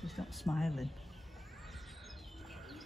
She's not smiling.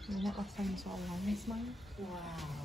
When that last time you saw a lion smile? Wow.